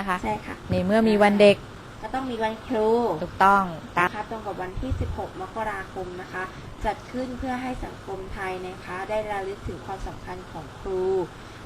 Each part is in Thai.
นะคะ ใช่ค่ะ ในเมื่อมีวันเด็กก็ต้องมีวันครู ถูกต้องตามนะคะตรงกับวันที่ 16 มกราคมนะคะ จัดขึ้นเพื่อให้สังคมไทยนะคะ ได้ระลึกถึงความสำคัญของครู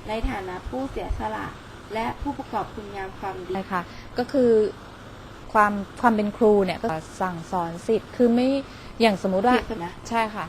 ในฐานะผู้เสียสละ และผู้ประกอบคุณงามความดีใช่ค่ะ ก็คือความความเป็นครูเนี่ยก็สั่งสอนสิทธิ์คือไม่อย่างสมมุติว่าเทียบกันนะใช่ค่ะ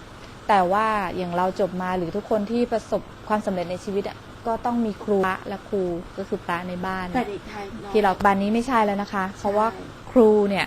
แต่ว่าอย่างเราจบมาหรือทุกคนที่ประสบความสำเร็จในชีวิตอะ ก็ต้องมีครูพระและครูก็คือพระในบ้านแต่เด็กไทยน้อยที่เราบานนี้ไม่ใช่แล้วนะคะ เพราะว่าใช่ครูเนี่ย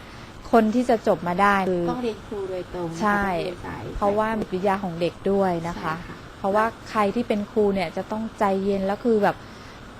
คนที่จะจบมาได้คือ ต้องเรียนครูโดยตรงใช่ต้องเรียนสายเพราะว่าวิทยาของเด็กด้วยนะคะ ใช่ เพราะว่าใครที่เป็นครูเนี่ยจะต้องใจเย็นแล้วคือแบบ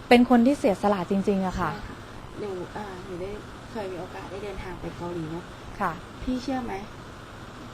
เป็นคนที่เสียสละจริง ๆอะค่ะใช่ค่ะ หนูอ่าหนูได้เคยมีโอกาสได้เดินทางไปเกาหลีเนาะ ค่ะพี่เชื่อไหม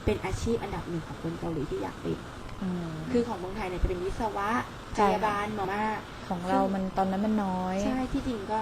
เป็นอาชีพอันดับหนึ่งของคนเกาหลีที่อยากเป็น อืม คือของเมืองไทยเนี่ยจะเป็นวิศวะใช่พค่ะ ยาบาลหมอมาของเรามันตอนนั้นมันน้อย ใช่ที่จริงก็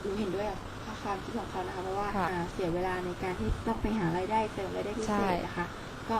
หนูเห็นด้วยกับความคิดของเขานะคะเพราะว่าค่ะอ่าเสียเวลาในการที่ต้องไปหารายได้เสริมรายได้พิใช่เศษนะคะ ก็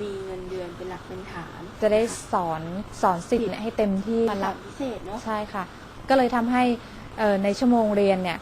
มีเงินเดือนเป็นหลักเป็นฐานจะได้นคสอนสอนสิทธิ์เนี่ยให้เต็มที่สมาอรับนพิเศษเนาะ ใช่ค่ะ ก็เลยทำให้เอ่อในชั่วโมงเรียนเนี่ย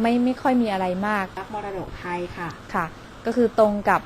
ไม่ไม่ค่อยมีอะไรมากรักมรดกไทยค่ะ ค่ะ ก็คือตรงกับ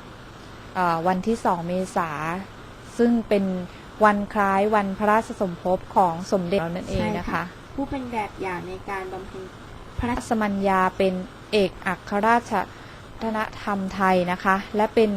เอ่อวันที่ 2 เมษา ซึ่งเป็นวันคล้ายวันพระราชสมภพของสมเด็จเรานั่นเองนะคะ ผู้เป็นแบบอย่างในการบำเพ็ญพระราชสมัญญาเป็นเอกอัครราชวัฒนธรรมไทยนะคะ และเป็น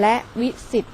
และวิสิทธิ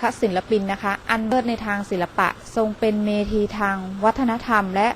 ทศิลปินนะคะ อันเลิศในทางศิลปะ ทรงเป็นเมธีทางวัฒนธรรม และ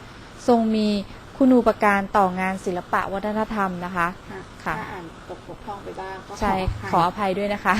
ทรงมีคุณูปการต่องานศิลปะวัฒนธรรมนะคะ ค่ะค่ะถ้าอ่านตกบกพร่องไปบ้างก็ใช่ขขออออภัยภัยด้วยนะคะ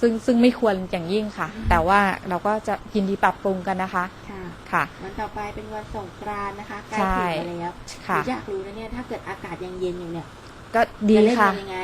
ซึ่งซึ่งไม่ควรอย่างยิ่งค่ะ แต่ว่าเราก็จะยินดีปรับปรุงกันนะคะค่ะค่ะ วันต่อไปเป็นวันสงกรานต์นะคะใกล้ใช่ถึงมาแล้วค่ะหนูอยากรู้นะเนี่ยถ้าเกิดอากาศยังเย็นอยู่เนี่ย ก็ดีจะเล่นค่ะกันยังไง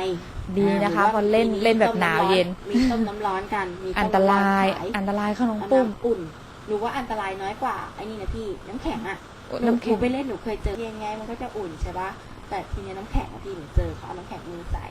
ดีนะคะอ่าพอเล่นหรือว่าเล่นแบบมีหนาวต้มำร้อเย็น มีต้มน้ำร้อนกันมีต้มอันตรายน้ำร้อนขอันตรายค่ะน้องเอาปุ้มน้ำอุ่นหนูว่าอันตรายน้อยกว่าไอ้นี่นะพี่น้ำแข็งอะหนูน้ำแข็หนูงไปเล่นหนูเคยเจอยังไงมันก็จะอุ่นใช่ปะแต่ทีเนี้ยน้ำแข็งอะพี่หนูเจอเขาเอาน้ำแข็งมือใส่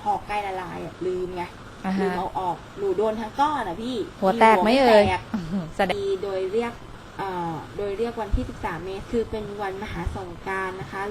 พอใกล้ละลายอะลืมไงอ่าลืฮะมเอาออกหนูโดนทั้งก้อนอะพี่หัวแตกไหมเอ่ยแตก แสดงมีโดยเรียกเอ่อโดยเรียกวันที่ 13 เมษคือเป็นวันมหาสงกรารนะคะ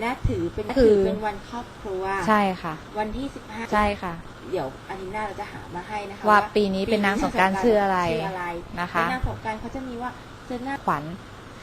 และถือเป็นคือ ถือเป็นวันครอบครัว ใช่ค่ะ วันที่ 15 ใช่ค่ะ เดี๋ยวอาทิตย์หน้าเราจะหามาให้นะคะว่าปีนี้เป็นนางสงกรานต์ชื่ออะไรชื่ออะไรนะคะในนางสงกรารเขาจะมีว่าเจอหน้าขวัญ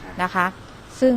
ค่ะนะคะ ซึ่ง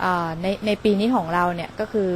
เอ่อในในปีนี้ของเราเนี่ยก็คือ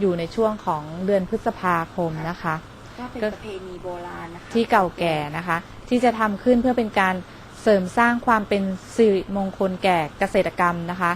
อยู่ในช่วงของเดือนพฤษภาคมนะคะ ก็เป็นก็ประเพณีโบราณนะคะที่เก่าแก่นะคะ ที่จะทำขึ้นเพื่อเป็นการเสริมสร้างความเป็นสิริมงคลแก่เกษตรกรรมนะคะ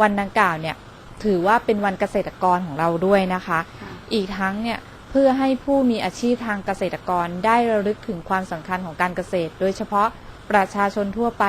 วันดังกล่าวเนี่ยถือว่าเป็นวันเกษตรกรของเราด้วยนะคะ ค่ะอีกทั้งเนี่ยเพื่อให้ผู้มีอาชีพทางเกษตรกรได้ระลึกถึงความสำคัญของการเกษตร โดยเฉพาะประชาชนทั่วไป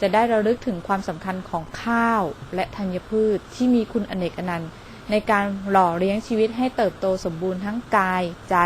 จะได้ระลึกถึงความสำคัญของข้าวและธัญพืชที่มีคุณอเนกอนันต์ ในการหล่อเลี้ยงชีวิตให้เติบโตสมบูรณ์ทั้งกายใจ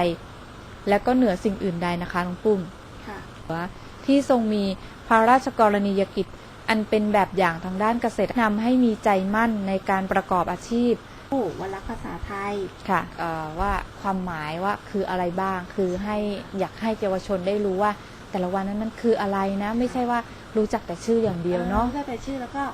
และก็เหนือสิ่งอื่นใดนะคะน้องปุ้มค่ะว่าที่ทรงมีพระราชกรณียกิจ อันเป็นแบบอย่างทางด้านเกษตรนำให้มีใจมั่นในการประกอบอาชีพผู้วันรักภาษาไทยค่ะเอ่อว่าความหมายว่าคืออะไรบ้าง คือให้อยากให้เยาวชนได้รู้ว่า แต่ละวันนั้นมันคืออะไรนะ ไม่ใช่ว่ารู้จักแต่ชื่ออย่างเดียวเนาะออแต่ชื่อแล้วก็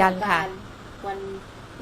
กันค่ะสงกรานต์วัน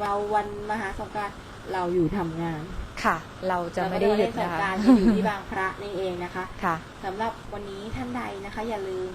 เราวันมหาสงกรารเราอยู่ทำงาน ค่ะ เราจะไม่ได้หยุดสนะงคะกรารอยู่ที่บางพระนี่เองนะคะค่ะ สำหรับวันนี้ท่านใดนะคะ อย่าลืม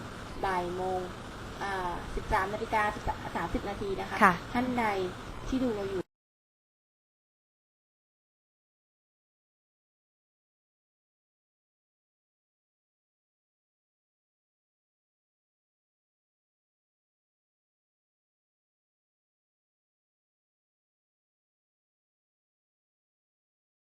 บ่ายโมงอ่า13นาฬิกา30นาทีนะคะ ค่ะ ท่านใดที่ดูเราอยู่